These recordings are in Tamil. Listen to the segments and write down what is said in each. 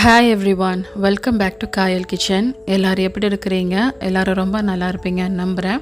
Hi everyone welcome back to Kayal Kitchen எல்லோரும் எப்படி இருக்கிறீங்க? எல்லோரும் ரொம்ப நல்லா இருப்பீங்கன்னு நம்புகிறேன்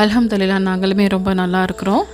அலமதுல்லா நாங்களுமே ரொம்ப நல்லா இருக்கிறோம்.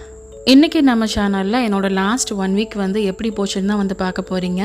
இன்றைக்கி நம்ம சேனலில் என்னோட லாஸ்ட் ஒன் வீக் வந்து எப்படி போச்சுன்னு தான் வந்து பார்க்க போகிறீங்க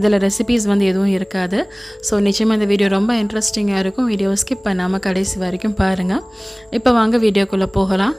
இதில் ரெசிபீஸ் வந்து எதுவும் இருக்காது. ஸோ நிச்சயமாக இந்த வீடியோ ரொம்ப இன்ட்ரெஸ்டிங்காக இருக்கும். வீடியோ ஸ்கிப் பண்ணாமல் கடைசி வரைக்கும் பாருங்கள் இப்போ வாங்க வீடியோக்குள்ளே போகலாம்.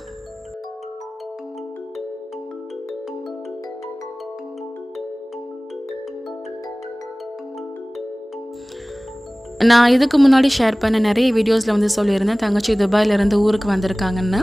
நான் இதுக்கு முன்னாடி ஷேர் பண்ண நிறைய வீடியோஸில் வந்து சொல்லியிருந்தேன். தங்கச்சி துபாயிலேருந்து ஊருக்கு வந்திருக்காங்கன்னு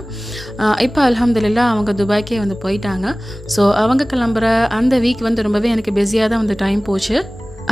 இப்போ அலமதுல்லா அவங்க துபாய்க்கே வந்து போயிட்டாங்க. ஸோ அவங்க கிளம்புற அந்த வீக் வந்து ரொம்பவே எனக்கு பிஸியாக தான் வந்து டைம் போச்சு.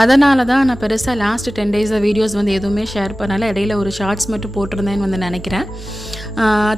அதனால தான் நான் பெருசாக லாஸ்ட் டென் டேஸாக வீடியோஸ் வந்து எதுவுமே ஷேர் பண்ணல. இடையில ஒரு ஷார்ட்ஸ் மட்டும் போட்டிருந்தேன்னு வந்து நினைக்கிறேன்.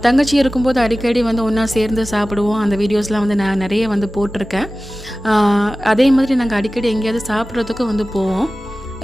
தங்கச்சி இருக்கும்போது அடிக்கடி வந்து ஒன்றா சேர்ந்து சாப்பிடுவோம். அந்த வீடியோஸ்லாம் வந்து நான் நிறைய வந்து போட்டிருக்கேன். அதே மாதிரி நாங்கள் அடிக்கடி எங்கேயாவது சாப்பிட்றதுக்கும் வந்து போவோம்.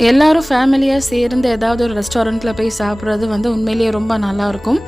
எல்லாரும் ஃபேமிலியாக சேர்ந்து ஏதாவது ஒரு ரெஸ்டாரண்ட்டில் போய் சாப்பிட்றது வந்து உண்மையிலேயே ரொம்ப நல்லாயிருக்கும்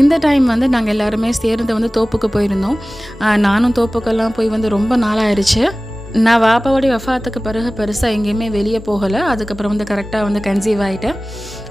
இந்த டைம் வந்து நாங்கள் எல்லாருமே சேர்ந்து வந்து தோப்புக்கு போயிருந்தோம். நானும் தோப்புக்கெல்லாம் போய் வந்து ரொம்ப நாளாயிருச்சு. நான் வாப்பாவோடைய வஃபாத்துக்கு பிறகு பெருசாக எங்கேயுமே வெளியே போகலை. அதுக்கப்புறம் வந்து கரெக்டாக வந்து கன்சீவ் ஆகிட்டேன்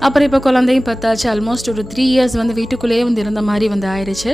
அப்புறம் இப்போ குழந்தையும் பார்த்தாச்சு ஆல்மோஸ்ட் ஒரு த்ரீ இயர்ஸ் வந்து வீட்டுக்குள்ளேயே வந்து இருந்த மாதிரி வந்து ஆயிடுச்சு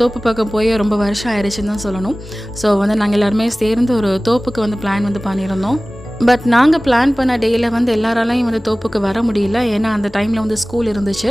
தோப்பு பக்கம் போய் ரொம்ப வருஷம் ஆயிடுச்சுன்னு தான் சொல்லணும். ஸோ வந்து நாங்கள் எல்லாருமே சேர்ந்து ஒரு தோப்புக்கு வந்து பிளான் வந்து பண்ணியிருந்தோம். பட் நாங்கள் பிளான் பண்ண டேயில் வந்து எல்லாராலையும் வந்து தோப்புக்கு வர முடியல. ஏன்னா அந்த டைமில் வந்து ஸ்கூல் இருந்துச்சு.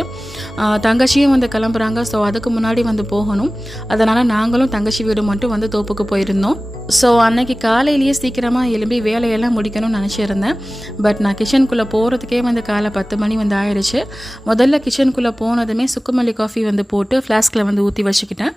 தங்கச்சியும் வந்து கிளம்புறாங்க. ஸோ அதுக்கு முன்னாடி வந்து போகணும். அதனால் நாங்களும் தங்கச்சி வீடு மட்டும் வந்து தோப்புக்கு போயிருந்தோம். ஸோ அன்னைக்கு காலையிலேயே சீக்கிரமாக எழும்பி வேலையெல்லாம் முடிக்கணும்னு நினச்சிருந்தேன். பட் நான் கிச்சனுக்குள்ளே போகிறதுக்கே வந்து காலை பத்து மணி வந்து ஆயிடுச்சு முதல்ல கிச்சனுக்குள்ளே போனதுமே சுக்குமல்லி காஃபி வந்து போட்டு ஃப்ளாஸ்கில் வந்து ஊற்றி வச்சுக்கிட்டேன்.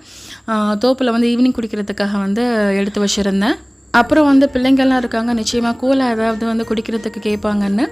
தோப்பில் வந்து ஈவினிங் குடிக்கிறதுக்காக வந்து எடுத்து வச்சுருந்தேன். அப்புறம் வந்து பிள்ளைங்கள்லாம் இருக்காங்க நிச்சயமாக கூலாக ஏதாவது வந்து குடிக்கிறதுக்கு கேட்பாங்கன்னு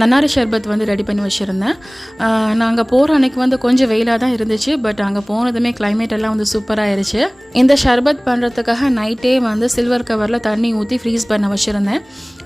நன்னாரி ஷர்பத் வந்து ரெடி பண்ணி வச்சுருந்தேன். நாங்கள் போகிற அன்னைக்கு வந்து கொஞ்சம் வெயிலாக தான் இருந்துச்சு பட் அங்கே போனதுமே கிளைமேட் எல்லாம் வந்து சூப்பராகிருச்சு இந்த ஷர்பத் பண்ணுறதுக்காக நைட்டே வந்து சில்வர் கவரில் தண்ணி ஊற்றி ஃப்ரீஸ் பண்ண வச்சுருந்தேன்.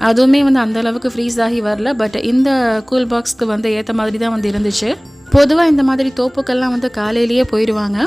அதுவுமே வந்து அந்தளவுக்கு ஃப்ரீஸ் ஆகி வரல பட் இந்த கூல் பாக்ஸ்க்கு வந்து ஏற்ற மாதிரி தான் வந்து இருந்துச்சு. பொதுவாக இந்த மாதிரி தோப்புக்கெல்லாம் வந்து காலையிலேயே போயிடுவாங்க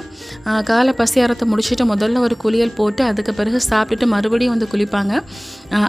காலை பசியாரத்தை முடிச்சுட்டு முதல்ல ஒரு குளியல் போட்டு அதுக்கு பிறகு சாப்பிட்டுட்டு மறுபடியும் வந்து குளிப்பாங்க.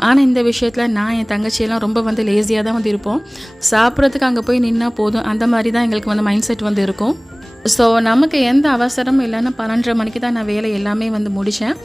ஆனால் இந்த விஷயத்தில் நான் என் தங்கச்சியெல்லாம் ரொம்ப வந்து லேசியாக தான் வந்து இருப்போம். சாப்பிட்றதுக்கு அங்கே போய் நின்னா போதும். அந்த மாதிரி தான் எங்களுக்கு வந்து மைண்ட் செட் வந்து இருக்கும். ஸோ நமக்கு எந்த அவசரமும் இல்லைன்னா பன்னெண்டரை மணிக்கு தான் நான் வேலை எல்லாமே வந்து முடித்தேன்.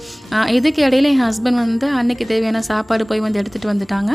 இதுக்கு இடையில என் ஹஸ்பண்ட் வந்து அன்னைக்கு தேவையான சாப்பாடு போய் வந்து எடுத்துகிட்டு வந்துட்டாங்க.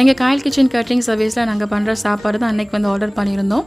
எங்கள் காயல் கிச்சன் கேட்ரிங் சர்வீஸில் நாங்கள் பண்ணுற சாப்பாடு தான் அன்னைக்கு வந்து ஆர்டர் பண்ணியிருந்தோம்.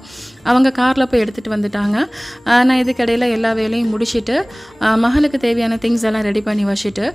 அவங்க காரில் போய் எடுத்துகிட்டு வந்துட்டாங்க. நான் இதுக்கு இடையில எல்லா வேலையும் முடிச்சுட்டு மகளுக்கு தேவையான திங்ஸ் எல்லாம் ரெடி பண்ணி வச்சுட்டு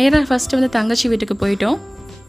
நேராக ஃபஸ்ட்டு வந்து தங்கச்சி வீட்டுக்கு போயிட்டோம்.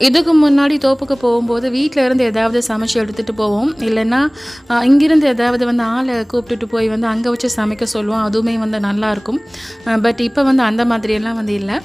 இதுக்கு முன்னாடி தோப்புக்கு போகும்போது வீட்டில் இருந்து ஏதாவது சமைச்சு எடுத்துகிட்டு போவோம். இல்லைன்னா இங்கேருந்து ஏதாவது வந்து ஆளை கூப்பிட்டுட்டு போய் வந்து அங்கே வச்சு சமைக்க சொல்லுவோம். அதுவுமே வந்து நல்லாயிருக்கும் பட் இப்போ வந்து அந்த மாதிரியெல்லாம் வந்து இல்லை.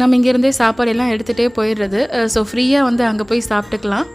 நம்ம இங்கேருந்தே சாப்பாடு எல்லாம் எடுத்துகிட்டே போயிடுறது. ஸோ ஃப்ரீயாக வந்து அங்கே போய் சாப்பிட்டுக்கலாம்.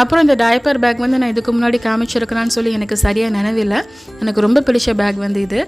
அப்புறம் இந்த டயப்பர் பேக் வந்து நான் இதுக்கு முன்னாடி காமிச்சிருக்கிறேன்னு சொல்லி எனக்கு சரியாக நினைவில்லை. எனக்கு ரொம்ப பிடிச்ச பேக் வந்து இது.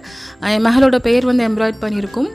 என் மகளோட பெயர் வந்து எம்ப்ராய்ட் பண்ணியிருக்கும்.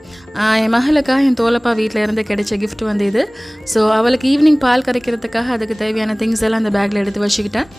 என் மகளுக்காக என் தோலப்பா வீட்டில் இருந்து கிடைச்ச கிஃப்ட் வந்து இது. ஸோ அவளுக்கு ஈவினிங் பால் கரைக்கிறதுக்காக அதுக்கு தேவையான திங்ஸ் எல்லாம் அந்த பேக்கில் எடுத்து வச்சுக்கிட்டேன்.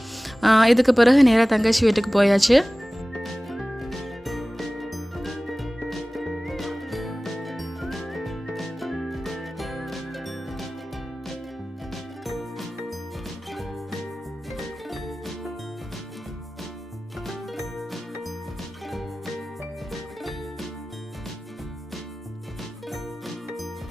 இதுக்கு பிறகு நேராக தங்கச்சி வீட்டுக்கு போயாச்சு.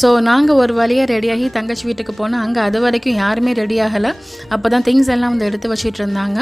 ஸோ நாங்கள் ஒரு வழியாக ரெடியாகி தங்கச்சி வீட்டுக்கு போனோம். அங்கே அது வரைக்கும் யாருமே ரெடி ஆகலை. அப்போ தான் திங்ஸ் எல்லாம் வந்து எடுத்து வச்சுட்டு இருந்தாங்க.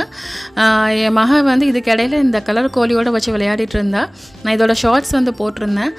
என் மக வந்து இதுக்கு இடையில இந்த கலர் கோழியோட வச்சு விளையாடிட்டு இருந்தா. நான் இதோட ஷார்ட்ஸ் வந்து போட்டிருந்தேன்.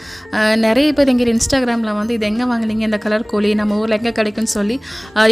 நிறைய பேர் எங்கள் இன்ஸ்டாகிராமில் வந்து இது எங்கே வாங்குனீங்க இந்த கலர் கோழி? நம்ம ஊரில் எங்கே கிடைக்கும்னு சொல்லி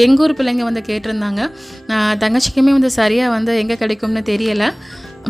எங்கள் ஊர் பிள்ளைங்க வந்து கேட்டிருந்தாங்க. தங்கச்சிக்குமே வந்து சரியாக வந்து எங்கே கிடைக்கும்னு தெரியலை.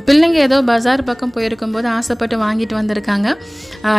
பிள்ளைங்க ஏதோ பஜார் பக்கம் போயிருக்கும்போது ஆசைப்பட்டு வாங்கிட்டு வந்திருக்காங்க.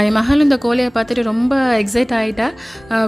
என் மகள் இந்த கோழியை பார்த்துட்டு ரொம்ப எக்ஸைட் ஆகிட்டா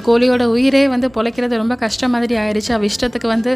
கோழியோட உயிரே வந்து பொழைக்கிறது ரொம்ப கஷ்டம் மாதிரி ஆயிடுச்சு அவள் இஷ்டத்துக்கு வந்து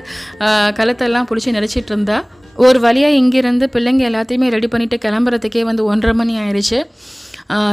கழுத்தெல்லாம் பிடிச்சி நெரிச்சிட்டு இருந்தா. ஒரு வழியாக இங்கேருந்து பிள்ளைங்க எல்லாத்தையுமே ரெடி பண்ணிட்டு கிளம்புறதுக்கே வந்து ஒன்றரை மணி ஆயிடுச்சு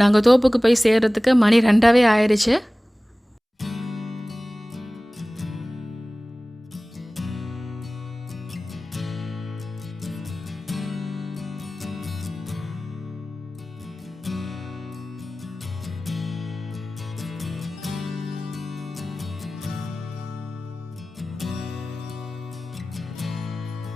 நாங்கள் தோப்புக்கு போய் சேர்கிறதுக்கு மணி ரெண்டாவே ஆயிடுச்சு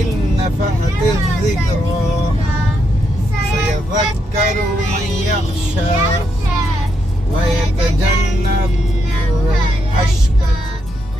إن نفعت الذكرى سيذكر من يخشى ويتجنب الأشقى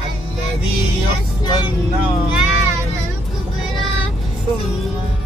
الذي يصلى النار ثم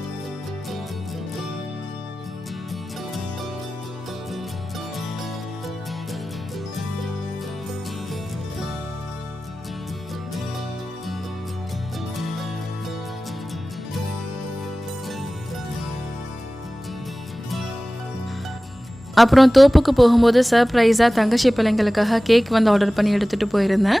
அப்புறம் தோப்புக்கு போகும்போது சர்ப்ரைஸாக தங்கச்சி பிள்ளைங்களுக்காக கேக் வந்து ஆர்டர் பண்ணி எடுத்துகிட்டு போயிருந்தேன்.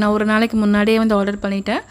நான் ஒரு நாளைக்கு முன்னாடியே வந்து ஆர்டர் பண்ணிட்டேன்.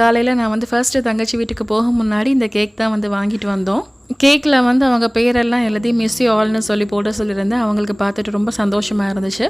காலையில் நான் வந்து ஃபர்ஸ்ட்டு தங்கச்சி வீட்டுக்கு போக முன்னாடி இந்த கேக் தான் வந்து வாங்கிட்டு வந்தோம். கேக்கில் வந்து அவங்க பேரெல்லாம் எழுதி மிஸ் ஆல்னு சொல்லி போட சொல்லியிருந்தேன். அவங்களுக்கு பார்த்துட்டு ரொம்ப சந்தோஷமாக இருந்துச்சு.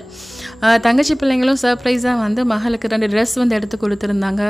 தங்கச்சி பிள்ளைங்களும் சர்ப்ரைஸாக வந்து மகளுக்கு ரெண்டு ட்ரெஸ் வந்து எடுத்து கொடுத்துருந்தாங்க.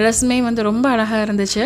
ட்ரெஸ்ஸுமே வந்து ரொம்ப அழகாக இருந்துச்சு.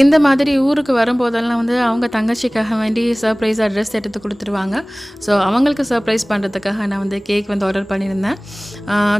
இந்த மாதிரி ஊருக்கு வரும்போதெல்லாம் வந்து அவங்க தங்கச்சிக்காக வேண்டி சர்ப்ரைஸாக ட்ரெஸ் எடுத்து கொடுத்துருவாங்க. ஸோ அவங்களுக்கு சர்ப்ரைஸ் பண்ணுறதுக்காக நான் வந்து கேக் வந்து ஆர்டர் பண்ணியிருந்தேன்.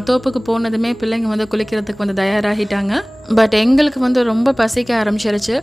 தோப்புக்கு போனதுமே பிள்ளைங்க வந்து குளிக்கிறதுக்கு வந்து தயாராகிட்டாங்க. பட் எங்களுக்கு வந்து ரொம்ப பசிக்க ஆரம்பிச்சிருச்சு.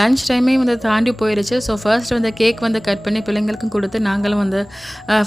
லஞ்ச் டைமே வந்து தாண்டி போயிடுச்சு ஸோ ஃபர்ஸ்ட் வந்து கேக் வந்து கட் பண்ணி பிள்ளைங்களுக்கும் கொடுத்து நாங்களும் வந்து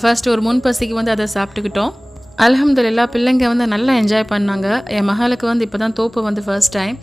ஃபர்ஸ்ட் ஒரு முன் பசிக்கு வந்து அதை சாப்பிட்டுக்கிட்டோம். அலமதுல்லா பிள்ளைங்க வந்து நல்லா என்ஜாய் பண்ணாங்க. என் மகளுக்கு வந்து இப்போ தான் தோப்பு வந்து ஃபர்ஸ்ட் டைம்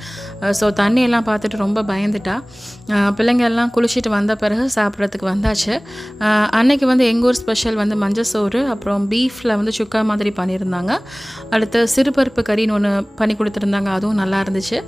ஸோ தண்ணியெல்லாம் பார்த்துட்டு ரொம்ப பயந்துட்டா. பிள்ளைங்க எல்லாம் குளிச்சுட்டு வந்த பிறகு சாப்பிட்றதுக்கு வந்தாச்சு. அன்னைக்கு வந்து எங்கள் ஊர் ஸ்பெஷல் வந்து மஞ்சள் சோறு அப்புறம் பீஃபில் வந்து சுக்கா மாதிரி பண்ணியிருந்தாங்க. அடுத்து சிறுபருப்பு கறின்னு ஒன்று பண்ணி கொடுத்துருந்தாங்க அதுவும் நல்லா இருந்துச்சு.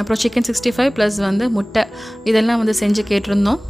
அப்புறம் சிக்கன் சிக்ஸ்டி ஃபைவ் ப்ளஸ் வந்து முட்டை. இதெல்லாம் வந்து செஞ்சு கேட்டிருந்தோம்.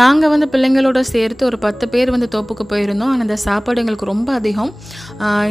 நாங்கள் வந்து பிள்ளைங்களோட சேர்த்து ஒரு பத்து பேர் வந்து தோப்புக்கு போயிருந்தோம். ஆனால் இந்த சாப்பாடு எங்களுக்கு ரொம்ப அதிகம்.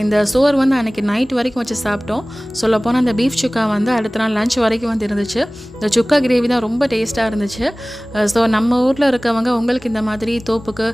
இந்த சோறு வந்து அன்றைக்கி நைட் வரைக்கும் வச்சு சாப்பிட்டோம். சொல்லப்போனால் அந்த பீஃப் சுக்கா வந்து அடுத்த நாள் லஞ்ச் வரைக்கும் வந்து இருந்துச்சு. இந்த சுக்கா கிரேவி தான் ரொம்ப டேஸ்ட்டாக இருந்துச்சு. ஸோ நம்ம ஊரில் இருக்கவங்க உங்களுக்கு இந்த மாதிரி தோப்புக்கு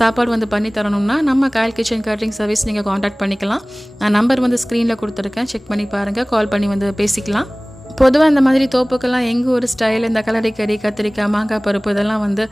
சாப்பாடு வந்து பண்ணி தரணும்னா நம்ம காயல் கிச்சன் கேட்ரிங் சர்வீஸ் நீங்கள் காண்டாக்ட் பண்ணிக்கலாம். நான் நம்பர் வந்து ஸ்க்ரீனில் கொடுத்துருக்கேன். செக் பண்ணி பாருங்கள் கால் பண்ணி வந்து பேசிக்கலாம். பொதுவாக இந்த மாதிரி தோப்புக்கெல்லாம் எங்கள் ஒரு ஸ்டைல் இந்த கலரிக்கறி கத்திரிக்காய் மாங்காய் பருப்பு இதெல்லாம் வந்து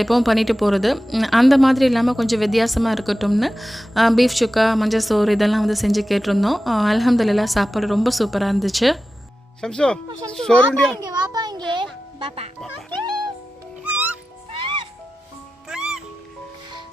எப்பவும் பண்ணிட்டு போகிறது அந்த மாதிரி இல்லாமல் கொஞ்சம் வித்தியாசமாக இருக்கட்டும்னு பீஃப் சுக்கா மஞ்சள் சோறு இதெல்லாம் வந்து செஞ்சு கேட்டிருந்தோம். அலமதுல்லா சாப்பாடு ரொம்ப சூப்பராக இருந்துச்சு.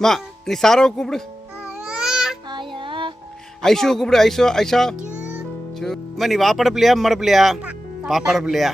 மா நீ சாராவை கூப்பிடு. ஐஷுவை கூப்பிடு ஐஷோ ஐஷா. அம்மா நீ வாப்பாட பிள்ளையா அம்மாட பிள்ளையா? பாப்பாட பிள்ளையா?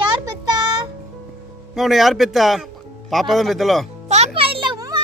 யார் பெத்தா? அம்மா உன்னை யார் பெத்தா? பாப்பா தான் பெத்தலோ பாப்பா இல்ல உம்மா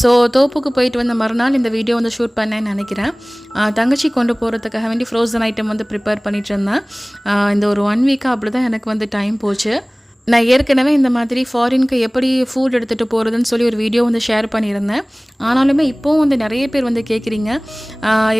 ஸோ தோப்புக்கு போயிட்டு வந்த மறுநாள் இந்த வீடியோ வந்து ஷூட் பண்ணேன்னு நினைக்கிறேன். தங்கச்சி கொண்டு போகிறதுக்காக வேண்டி ஃப்ரோசன் ஐட்டம் வந்து ப்ரிப்பேர் பண்ணிட்டு இருந்தேன். இந்த ஒரு ஒன் வீக்காக அப்படி தான் எனக்கு வந்து டைம் போச்சு. நான் ஏற்கனவே இந்த மாதிரி ஃபாரினுக்கு எப்படி ஃபுட் எடுத்துகிட்டு போகிறதுன்னு சொல்லி ஒரு வீடியோ வந்து ஷேர் பண்ணியிருந்தேன். ஆனாலுமே இப்போவும் வந்து நிறைய பேர் வந்து கேட்குறீங்க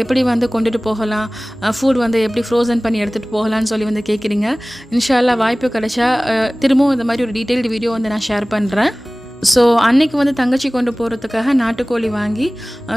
எப்படி வந்து கொண்டுட்டு போகலாம்? ஃபுட் வந்து எப்படி ஃப்ரோசன் பண்ணி எடுத்துகிட்டு போகலான்னு சொல்லி வந்து கேட்குறீங்க இன்ஷால்லா வாய்ப்பு கிடைச்சா திரும்பவும் இந்த மாதிரி ஒரு டீட்டெயில்டு வீடியோ வந்து நான் ஷேர் பண்ணுறேன் ஸோ அன்னைக்கு வந்து தங்கச்சி கொண்டு போகிறதுக்காக நாட்டுக்கோழி வாங்கி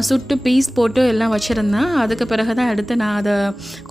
சுட்டு பீஸ் போட்டு எல்லாம் வச்சுருந்தேன். அதுக்கு பிறகு தான் எடுத்து நான் அதை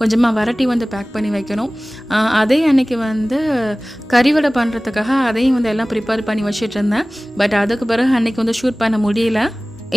கொஞ்சமாக வரட்டி வந்து பேக் பண்ணி வைக்கணும். அதே அன்னைக்கு வந்து கறிவடை பண்ணுறதுக்காக அதையும் வந்து எல்லாம் ப்ரிப்பேர் பண்ணி வச்சுட்டு இருந்தேன். பட் அதுக்கு பிறகு அன்னைக்கு வந்து ஷூட் பண்ண முடியல.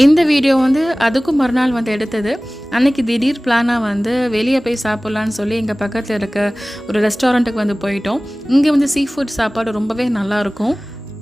இந்த வீடியோ வந்து அதுக்கும் மறுநாள் வந்து எடுத்தது. அன்னைக்கு திடீர் பிளானாக வந்து வெளியே போய் சாப்பிட்லான்னு சொல்லி எங்கள் பக்கத்தில் இருக்க ஒரு ரெஸ்டாரண்ட்டுக்கு வந்து போயிட்டோம். இங்கே வந்து சீ ஃபுட் சாப்பாடு ரொம்பவே நல்லாயிருக்கும்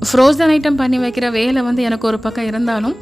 ஃப்ரோசன் ஐட்டம் பண்ணி வைக்கிற வேலை வந்து எனக்கு ஒரு பக்கம் இருந்தாலும்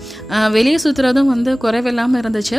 வெளியே சுற்றுறதும் வந்து குறைவில்லாமல் இருந்துச்சு.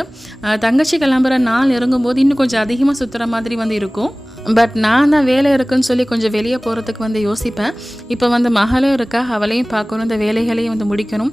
தங்கச்சி கிளம்புற நாள் இறங்கும்போது இன்னும் கொஞ்சம் அதிகமாக சுற்றுற மாதிரி வந்து இருக்கும். பட் நான் தான் வேலை இருக்குன்னு சொல்லி கொஞ்சம் வெளியே போகிறதுக்கு வந்து யோசிப்பேன். இப்போ வந்து மகளும் இருக்கா அவளையும் பார்க்கணும் இந்த வேலைகளையும் வந்து முடிக்கணும்.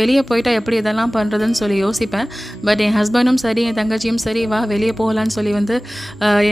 வெளியே போயிட்டால் எப்படி இதெல்லாம் பண்ணுறதுன்னு சொல்லி யோசிப்பேன். பட் என் ஹஸ்பண்டும் சரி என் தங்கச்சியும் சரி வா வெளியே போகலான்னு சொல்லி வந்து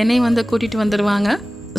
என்னையும் வந்து கூட்டிகிட்டு வந்துடுவாங்க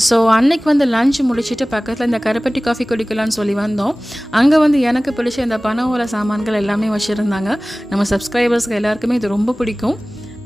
ஸோ அன்னைக்கு வந்து லஞ்ச் முடிச்சுட்டு பக்கத்தில் இந்த கருப்பட்டி காஃபி குடிக்கலாம்னு சொல்லி வந்தோம். அங்கே வந்து எனக்கு பிடிச்ச இந்த பனை ஓலை சாமான்கள் எல்லாமே வச்சுருந்தாங்க. நம்ம சப்ஸ்கிரைபர்ஸ்க்கு எல்லாருக்குமே இது ரொம்ப பிடிக்கும்.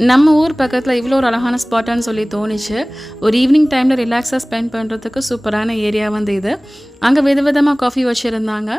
நம்ம ஊர் பக்கத்தில் இவ்வளோ ஒரு அழகான ஸ்பாட்டான்னு சொல்லி தோணுச்சு. ஒரு ஈவினிங் டைமில் ரிலாக்ஸாக ஸ்பெண்ட் பண்ணுறதுக்கு சூப்பரான ஏரியா வந்து இது. அங்கே விதவிதமாக காஃபி வச்சுருந்தாங்க.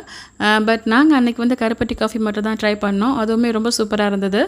பட் நாங்கள் அன்றைக்கி வந்து கருப்பட்டி காஃபி மட்டும் தான் ட்ரை பண்ணோம். அதுவுமே ரொம்ப சூப்பராக இருந்தது.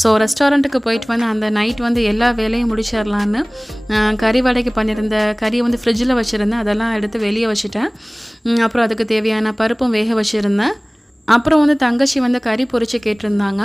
ஸோ ரெஸ்டாரண்ட்டுக்கு போயிட்டு வந்து அந்த நைட் வந்து எல்லா வேலையும் முடிச்சிடலான்னு கறி வடைக்கு பண்ணியிருந்த கறியை வந்து ஃப்ரிட்ஜில் வச்சுருந்தேன். அதெல்லாம் எடுத்து வெளியே வச்சுட்டேன். அப்புறம் அதுக்கு தேவையான பருப்பும் வேக வச்சுருந்தேன். அப்புறம் வந்து தங்கச்சி வந்து கறி பொரிச்சு கேட்டிருந்தாங்க.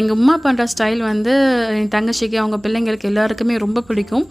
எங்கள் உமா பண்ணுற ஸ்டைல் வந்து என் தங்கச்சிக்கு அவங்க பிள்ளைங்களுக்கு எல்லாருக்குமே ரொம்ப பிடிக்கும்.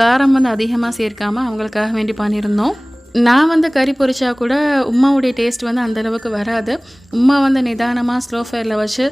காரம் வந்து அதிகமாக சேர்க்காமல் அவங்களுக்காக வேண்டி பண்ணியிருந்தோம். நான் வந்து கறி பொரிச்சா கூட உமாவுடைய டேஸ்ட் வந்து அந்த அளவுக்கு வராது. உமா வந்து நிதானமாக ஸ்லோ ஃபயரில் வச்சு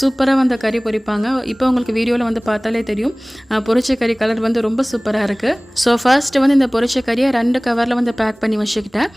சூப்பராக வந்து கறி பொரிப்பாங்க. இப்போ உங்களுக்கு வீடியோவில் வந்து பார்த்தாலே தெரியும். பொரிச்ச கறி கலர் வந்து ரொம்ப சூப்பராக இருக்குது ஸோ ஃபர்ஸ்ட் வந்து இந்த பொரிச்ச கறியை ரெண்டு கவரில் வந்து பேக் பண்ணி வச்சுக்கிட்டேன்.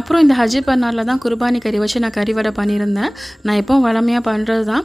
அப்புறம் இந்த ஹஜி பன்னாரில் தான் குர்பானி கறி வச்சு நான் கறி வடை பண்ணியிருந்தேன். நான் எப்பவும் வளமையாக பண்ணுறது தான்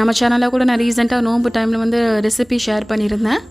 நம்ம சேனலில் கூட நான் ரீசெண்டாக நோன்பு டைமில் வந்து ரெசிபி ஷேர் பண்ணியிருந்தேன்.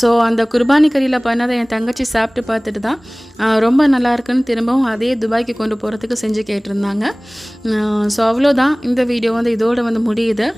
ஸோ அந்த குர்பானி கறியில் பண்ணதை என் தங்கச்சி சாப்பிட்டு பார்த்துட்டு தான் ரொம்ப நல்லா இருக்குன்னு திரும்பவும் அதே துபாய்க்கு கொண்டு போகிறதுக்கு செஞ்சு கேட்டிருந்தாங்க. ஸோ அவ்வளோதான். இந்த வீடியோ வந்து இதோடு வந்து முடியுது.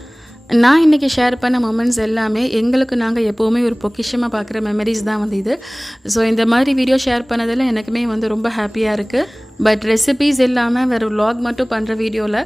நான் இன்றைக்கி ஷேர் பண்ண மொமெண்ட்ஸ் எல்லாமே எங்களுக்கு நாங்கள் எப்போவுமே ஒரு பொக்கிஷமாக பார்க்குற மெமரிஸ் தான் வந்து இது. ஸோ இந்த மாதிரி வீடியோ ஷேர் பண்ணதில் எனக்குமே வந்து ரொம்ப ஹாப்பியாக இருக்குது பட் ரெசிபீஸ் இல்லாமல் வேறு vlog மட்டும் பண்ணுற வீடியோவில்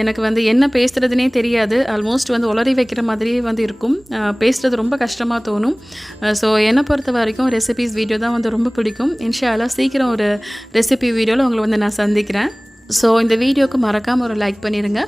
எனக்கு வந்து என்ன பேசுகிறதுனே தெரியாது. ஆல்மோஸ்ட் வந்து உளறி வைக்கிற மாதிரியே வந்து இருக்கும். பேசுகிறது ரொம்ப கஷ்டமாக தோணும். ஸோ என்னை பொறுத்த வரைக்கும் ரெசிபீஸ் வீடியோ தான் வந்து ரொம்ப பிடிக்கும். இன்ஷால்லா சீக்கிரம் ஒரு ரெசிபி வீடியோவில் உங்களை வந்து நான் சந்திக்கிறேன். ஸோ இந்த வீடியோக்கு மறக்காமல் ஒரு லைக் பண்ணிடுங்க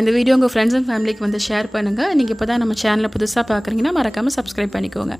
இந்த வீடியோ உங்கள் ஃப்ரெண்ட்ஸ் அண்ட் ஃபேமிலிக்கு வந்து ஷேர் பண்ணுங்கள் நீங்கள் இப்போ தான் நம்ம சேனலை புதுசாக பார்க்குறீங்கன்னா மறக்காமல் சப்ஸ்கிரைப் பண்ணிக்கோங்க.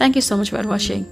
தேங்க்யூ ஸோ மச் ஃபார் வாட்சிங்